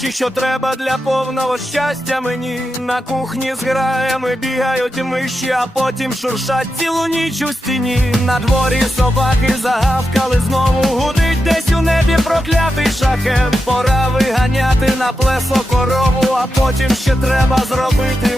гроші, що треба для повного щастя мені. На кухні з граями бігають миші, а потім шуршать цілу ніч у стіні. На дворі собаки загавкали, знову гудить десь у небі проклятий шахет. Пора виганяти на плесо корову, а потім ще треба зробити.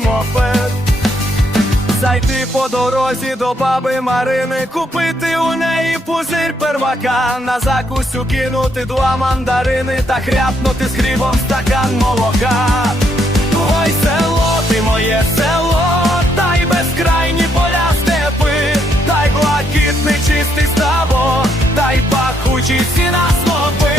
Зайти по дорозі до баби Марини, купити у неї пузир первака, на закусю кинути два мандарини та хряпнути з хлібом стакан молока.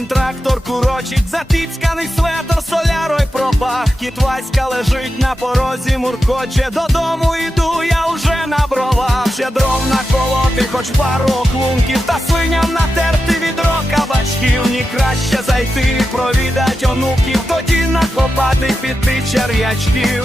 Він трактор курочить, затицьканий светр солярой пропах. Кітваська лежить на порозі, муркоче. Додому йду, я вже на бровах. Ще дров наколоти, хоч пару оклунків, та свиням натерти відро кабачків. Ні краще зайти, провідать онуків, тоді накопати піти черв'ячків.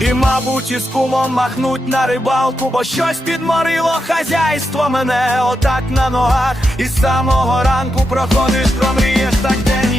І, мабуть, із кумом махнуть на рибалку, бо щось підморило хазяйство мене отак на ногах. І з самого ранку проходиш, промрієш так день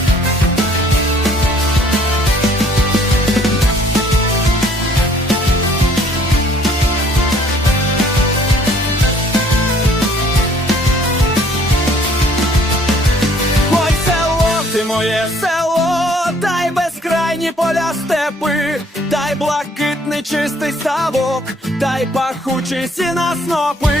моє село, та безкрайні поля степи, та блакитний чистий ставок, та й пахучі сіна снопи.